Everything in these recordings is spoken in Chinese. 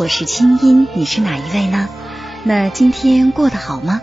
我是清音，你是哪一位呢？那今天过得好吗？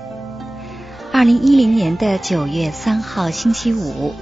二零一零年的九月三号星期五，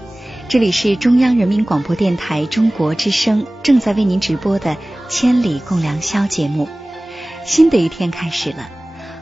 这里是中央人民广播电台中国之声正在为您直播的《千里共良宵》节目。新的一天开始了，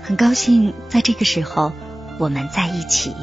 很高兴在这个时候我们在一起。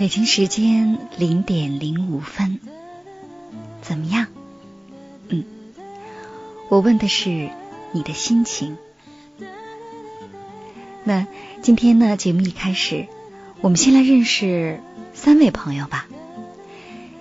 北京时间零点零五分，怎么样？嗯，我问的是你的心情。那今天呢？节目一开始，我们先来认识三位朋友吧。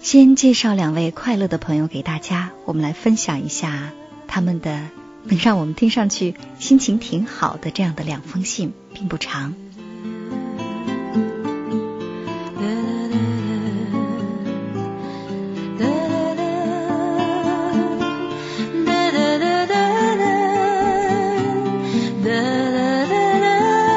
先介绍两位快乐的朋友给大家，我们来分享一下他们的能让我们听上去心情挺好的这样的两封信，并不长。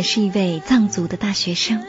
呢是一位藏族的大学生，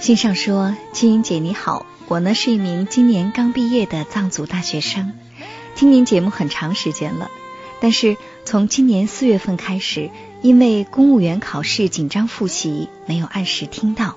信上说：“青音姐你好，我呢是一名今年刚毕业的藏族大学生，听您节目很长时间了，但是从今年四月份开始，因为公务员考试紧张复习，没有按时听到。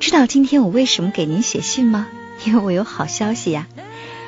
知道今天我为什么给您写信吗？因为我有好消息呀！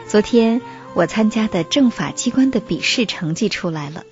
昨天我参加的政法机关的笔试成绩出来了，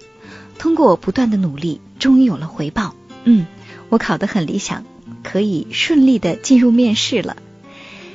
通过我不断的努力，终于有了回报。”嗯，我考得很理想，可以顺利的进入面试了。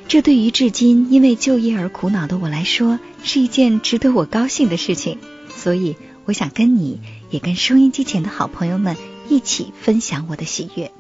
这对于至今因为就业而苦恼的我来说，是一件值得我高兴的事情。所以，我想跟你也跟收音机前的好朋友们一起分享我的喜悦。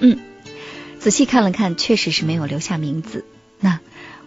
嗯，仔细看了看，确实是没有留下名字，那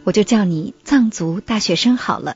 我就叫你藏族大学生好了。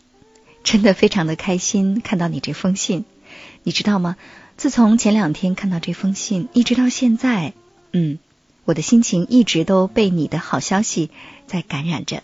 真的非常的开心看到你这封信，你知道吗？自从前两天看到这封信，一直到现在，嗯，我的心情一直都被你的好消息在感染着。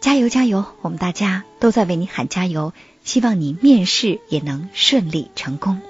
加油，加油！我们大家都在为你喊加油，希望你面试也能顺利成功。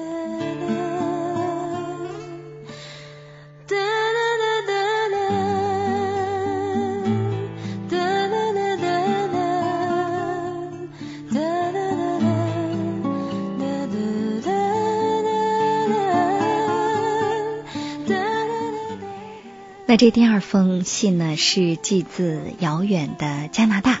那这第二封信呢，是寄自遥远的加拿大，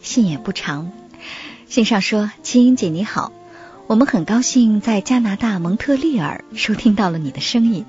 信也不长。信上说：“青音姐你好，我们很高兴在加拿大蒙特利尔收听到了你的声音，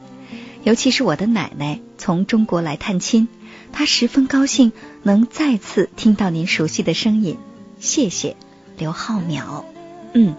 尤其是我的奶奶从中国来探亲，她十分高兴能再次听到您熟悉的声音。谢谢，刘浩淼。嗯，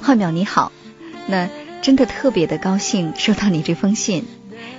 浩淼你好，那真的特别的高兴收到你这封信，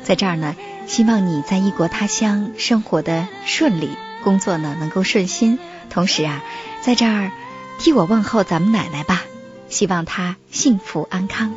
在这儿呢。”希望你在异国他乡生活的顺利，工作呢能够顺心。同时啊，在这儿替我问候咱们奶奶吧，希望她幸福安康。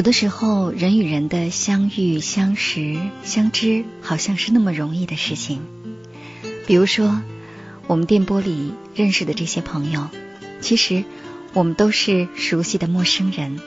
有的时候，人与人的相遇、相识、相知，好像是那么容易的事情。比如说，我们电波里认识的这些朋友，其实我们都是熟悉的陌生人，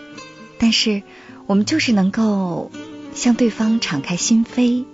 但是我们就是能够向对方敞开心扉，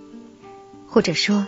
或者说，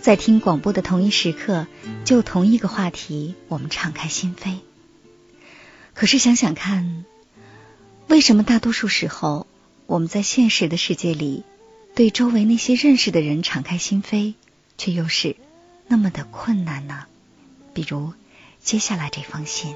在听广播的同一时刻，就同一个话题，我们敞开心扉。可是想想看。为什么大多数时候，我们在现实的世界里，对周围那些认识的人敞开心扉，却又是那么的困难呢？比如接下来这封信。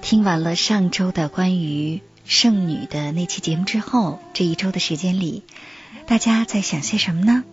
听完了上周的关于圣女的那期节目之后，这一周的时间里，大家在想些什么呢？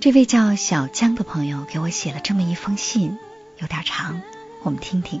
这位叫小江的朋友给我写了这么一封信，有点长，我们听听。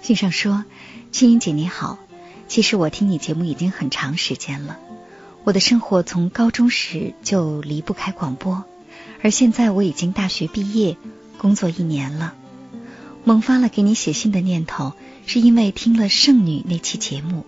信上说：“青音姐你好，其实我听你节目已经很长时间了。我的生活从高中时就离不开广播，而现在我已经大学毕业，工作一年了。”萌发了给你写信的念头，是因为听了圣女那期节目。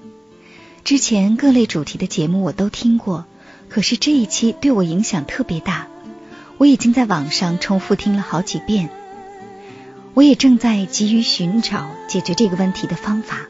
之前各类主题的节目我都听过，可是这一期对我影响特别大。我已经在网上重复听了好几遍，我也正在急于寻找解决这个问题的方法。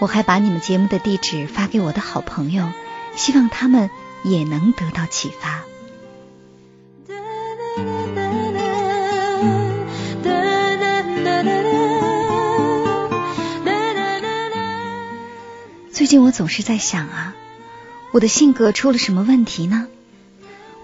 我还把你们节目的地址发给我的好朋友，希望他们也能得到启发。最近我总是在想啊，我的性格出了什么问题呢？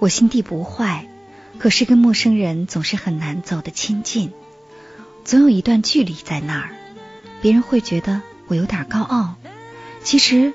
我心地不坏，可是跟陌生人总是很难走得亲近，总有一段距离在那儿。别人会觉得我有点高傲，其实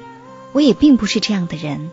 我也并不是这样的人，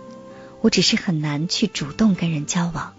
我只是很难去主动跟人交往。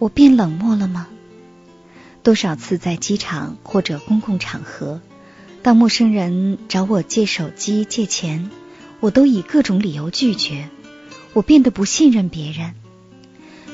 我变冷漠了吗？多少次在机场或者公共场合。当陌生人找我借手机、借钱，我都以各种理由拒绝。我变得不信任别人，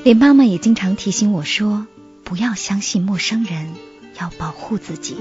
连妈妈也经常提醒我说：“不要相信陌生人，要保护自己。”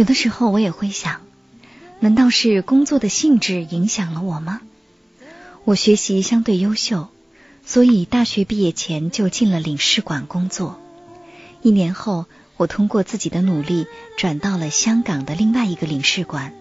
有的时候我也会想，难道是工作的性质影响了我吗？我学习相对优秀，所以大学毕业前就进了领事馆工作。一年后，我通过自己的努力转到了香港的另外一个领事馆。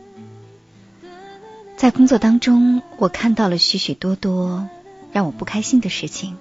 在工作当中，我看到了许许多多让我不开心的事情。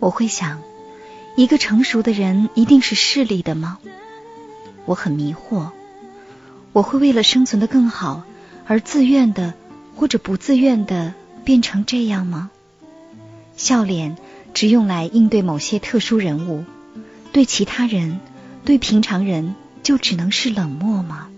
我会想，一个成熟的人一定是势利的吗？我很迷惑。我会为了生存的更好而自愿的或者不自愿的变成这样吗？笑脸只用来应对某些特殊人物对其他人对平常人就只能是冷漠吗？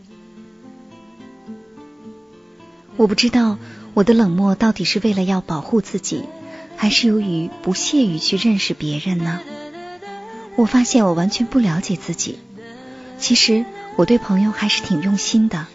我不知道我的冷漠到底是为了要保护自己还是由于不屑于去认识别人呢？我发现我完全不了解自己。其实我对朋友还是挺用心的，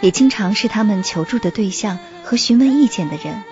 也经常是他们求助的对象和询问意见的人。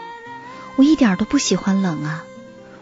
我一点都不喜欢冷啊！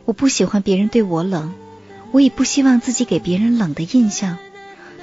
我不喜欢别人对我冷，我也不希望自己给别人冷的印象。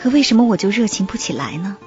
可为什么我就热情不起来呢？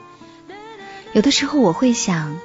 有的时候我会想，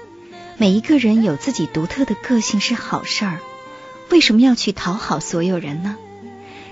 每一个人有自己独特的个性是好事儿，为什么要去讨好所有人呢？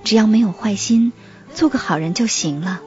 只要没有坏心，做个好人就行了。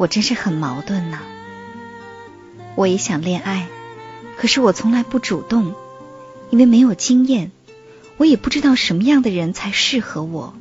我真是很矛盾呢。我也想恋爱，可是我从来不主动。因为没有经验，我也不知道什么样的人才适合我。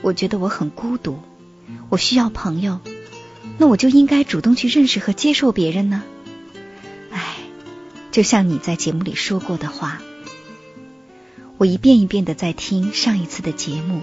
我觉得我很孤独，我需要朋友，那我就应该主动去认识和接受别人呢。唉，就像你在节目里说过的话，我一遍一遍的在听上一次的节目，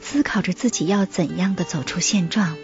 思考着自己要怎样的走出现状，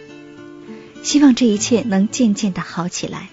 希望这一切能渐渐的好起来。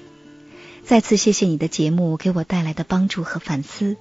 再次谢谢你的节目给我带来的帮助和反思，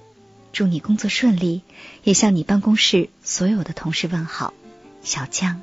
祝你工作顺利，也向你办公室所有的同事问好，小江。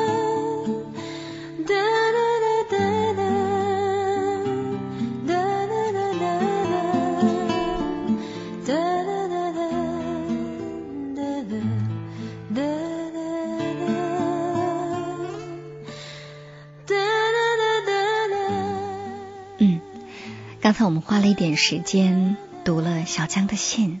才我们花了一点时间读了小江的信。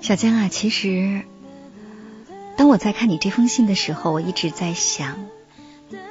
小江啊，其实当我在看你这封信的时候，我一直在想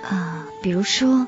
啊，比如说，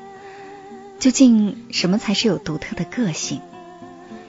究竟什么才是有独特的个性？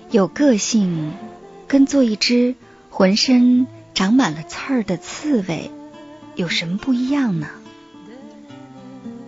有个性跟做一只浑身长满了刺儿的刺猬有什么不一样呢？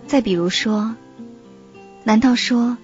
再比如说，难道说？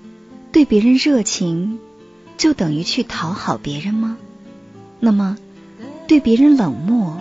对别人热情，就等于去讨好别人吗？那么，对别人冷漠，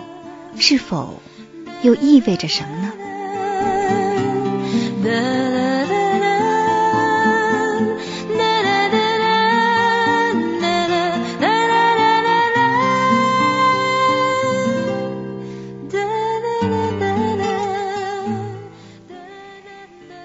是否又意味着什么呢？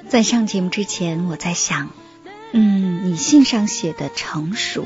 在上节目之前，我在想。嗯，你信上写的成熟，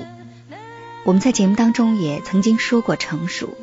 我们在节目当中也曾经说过成熟。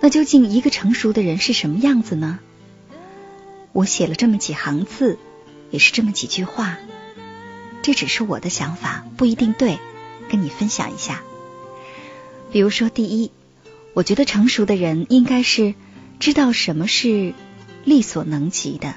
那究竟一个成熟的人是什么样子呢？我写了这么几行字，也是这么几句话，这只是我的想法，不一定对，跟你分享一下。比如说，第一，我觉得成熟的人应该是知道什么是力所能及的，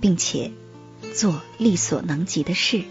并且做力所能及的事。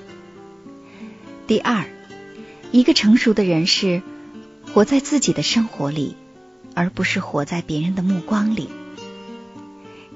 第二，一个成熟的人是活在自己的生活里，而不是活在别人的目光里。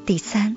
第三，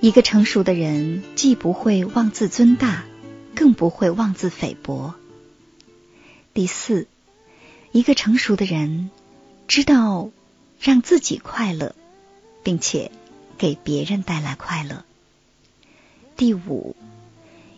一个成熟的人既不会妄自尊大，更不会妄自菲薄。第四，一个成熟的人知道让自己快乐，并且给别人带来快乐。第五。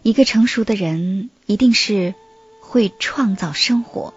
一个成熟的人一定是会创造生活，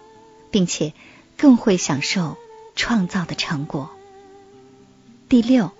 并且更会享受创造的成果。第六，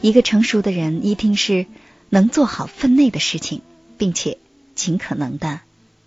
一个成熟的人一定是能做好分内的事情，并且尽可能的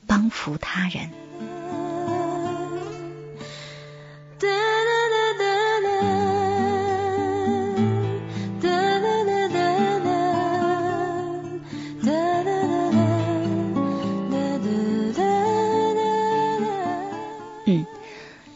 帮扶他人。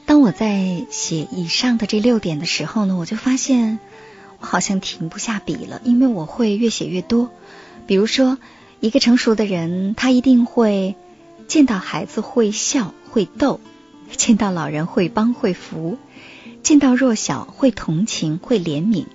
当我在写以上的这六点的时候呢，我就发现我好像停不下笔了，因为我会越写越多。比如说，一个成熟的人，他一定会见到孩子会笑会逗，见到老人会帮会扶，见到弱小会同情会怜悯，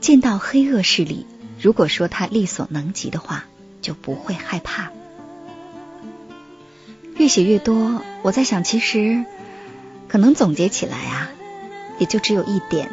见到黑恶势力，如果说他力所能及的话，就不会害怕。越写越多，我在想，其实。可能总结起来啊，也就只有一点，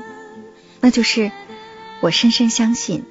那就是我深深相信，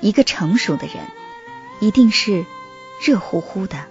一个成熟的人一定是热乎乎的，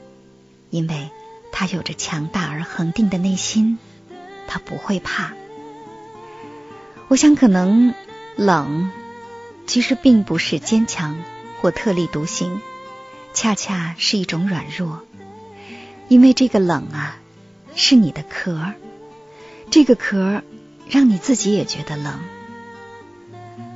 因为他有着强大而恒定的内心，他不会怕。我想，可能冷其实并不是坚强或特立独行，恰恰是一种软弱，因为这个冷啊，是你的壳，这个壳让你自己也觉得冷。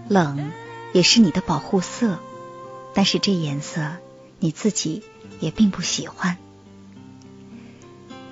冷也是你的保护色，但是这颜色你自己也并不喜欢。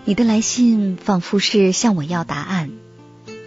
你的来信仿佛是向我要答案，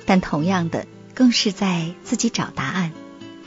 但同样的，更是在自己找答案。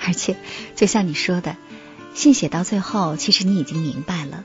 而且，就像你说的，信写到最后，其实你已经明白了，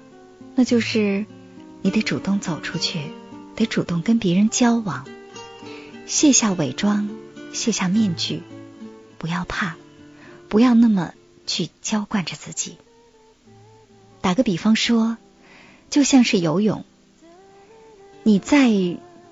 那就是你得主动走出去，得主动跟别人交往，卸下伪装，卸下面具，不要怕。不要那么去娇惯着自己。打个比方说，就像是游泳，你再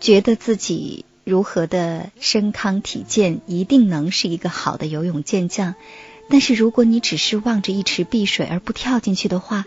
觉得自己如何的身康体健，一定能是一个好的游泳健将。但是如果你只是望着一池碧水而不跳进去的话，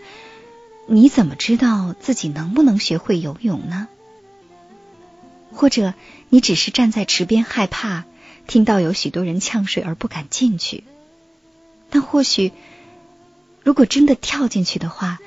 你怎么知道自己能不能学会游泳呢？或者你只是站在池边害怕，听到有许多人呛水而不敢进去。但或许，如果真的跳进去的话，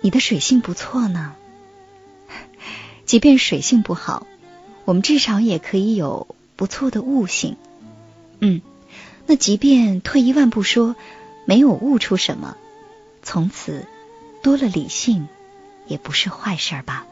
你的水性不错呢。即便水性不好，我们至少也可以有不错的悟性。嗯，那即便退一万步说，没有悟出什么，从此多了理性，也不是坏事吧？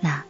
那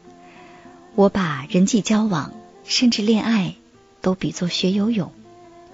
我把人际交往，甚至恋爱，都比作学游泳。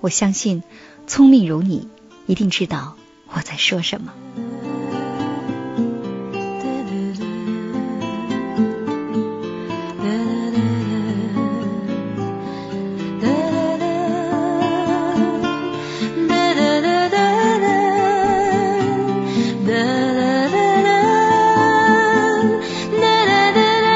我相信。聪明如你，一定知道我在说什么。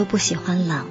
都不喜欢冷，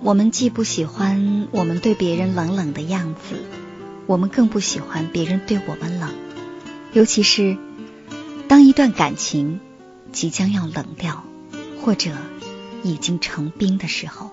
我们既不喜欢我们对别人冷冷的样子，我们更不喜欢别人对我们冷。尤其是当一段感情即将要冷掉，或者已经成冰的时候。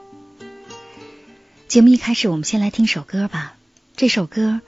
节目一开始，我们先来听首歌吧。这首歌，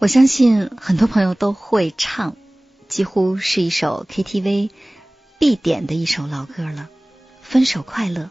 我相信很多朋友都会唱，几乎是一首 KTV 必点的一首老歌了。分手快乐，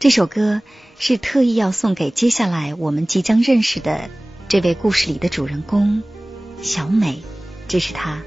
这首歌是特意要送给接下来我们即将认识的这位故事里的主人公小美，这是她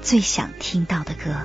最想听到的歌。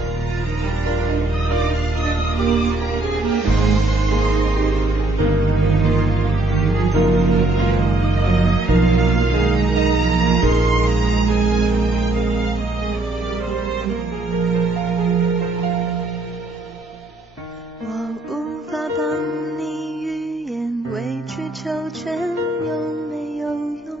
去求全有没有用？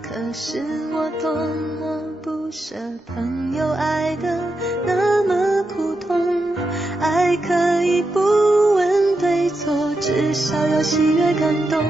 可是我多么不舍朋友爱的那么苦痛。爱可以不问对错，至少有喜悦感动。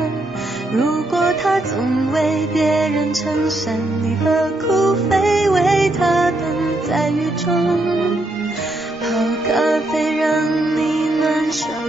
如果他总为别人撑伞，你何苦非为他等在雨中？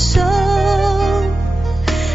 手。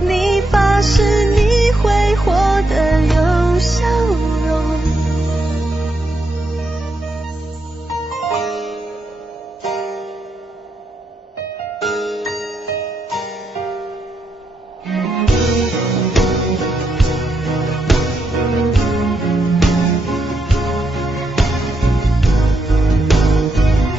你发誓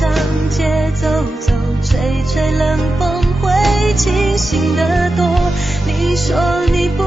上街走走，吹吹冷风会清醒得多。你说你不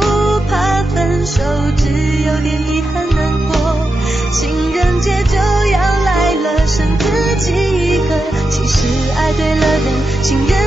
怕分手，只有点遗憾难过。情人节就要来了，剩自己一个。其实爱对了人，情人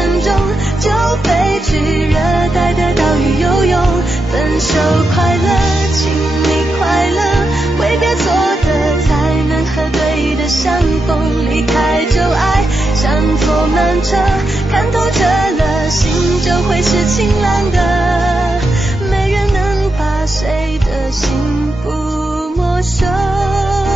倦沉重，就飞去热带的岛屿游泳。分手快乐，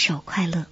手快乐。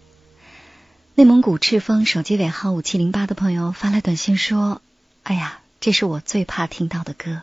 内蒙古赤峰手机尾号五七零八的朋友发来短信说：“哎呀，这是我最怕听到的歌。”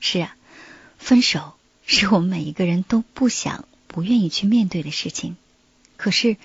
是啊，分手是我们每一个人都不想、不愿意去面对的事情。可是，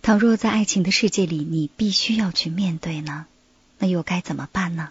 倘若在爱情的世界里，你必须要去面对呢，那又该怎么办呢？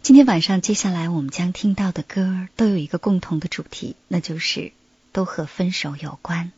今天晚上，接下来我们将听到的歌都有一个共同的主题，那就是都和分手有关。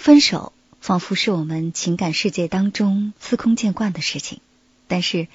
分手仿佛是我们情感世界当中司空见惯的事情，但是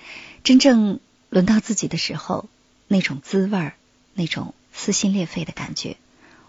真正轮到自己的时候，那种滋味儿，那种撕心裂肺的感觉，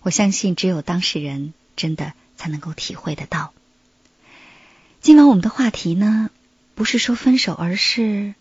我相信只有当事人真的才能够体会得到。今晚我们的话题呢，不是说分手，而是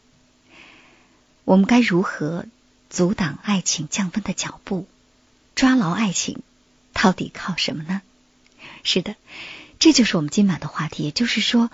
我们该如何阻挡爱情降温的脚步，抓牢爱情，到底靠什么呢？是的。这就是我们今晚的话题，也就是说，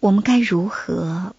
我们该如何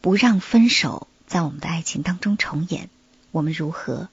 不让分手在我们的爱情当中重演？我们如何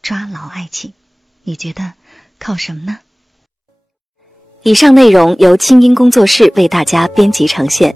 抓牢爱情？你觉得靠什么呢？以上内容由清音工作室为大家编辑呈现。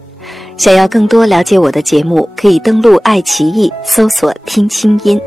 想要更多了解我的节目，可以登录爱奇艺搜索“听清音”。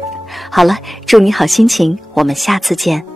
好了，祝你好心情，我们下次见。